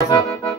是。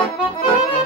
Música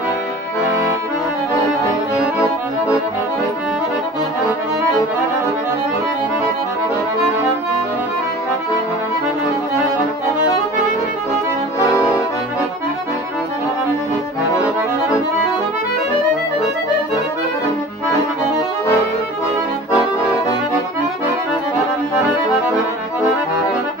Música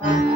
Bye.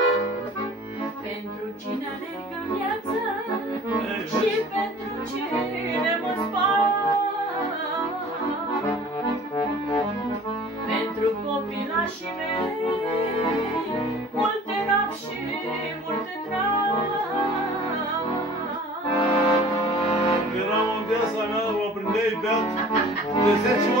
Pentru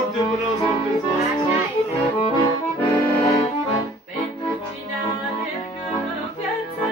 cine alergă în viață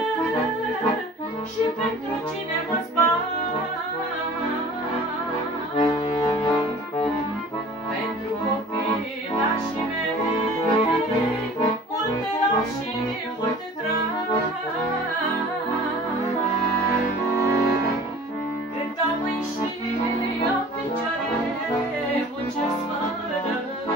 Și pentru cine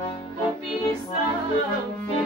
Be something.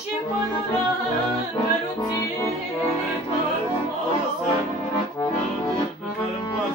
și până căruțită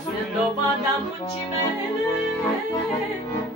Sunt dovada muncii mele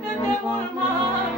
Că de mult m-am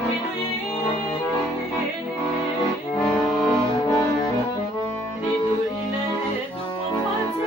Ridurile după față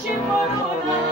Și corona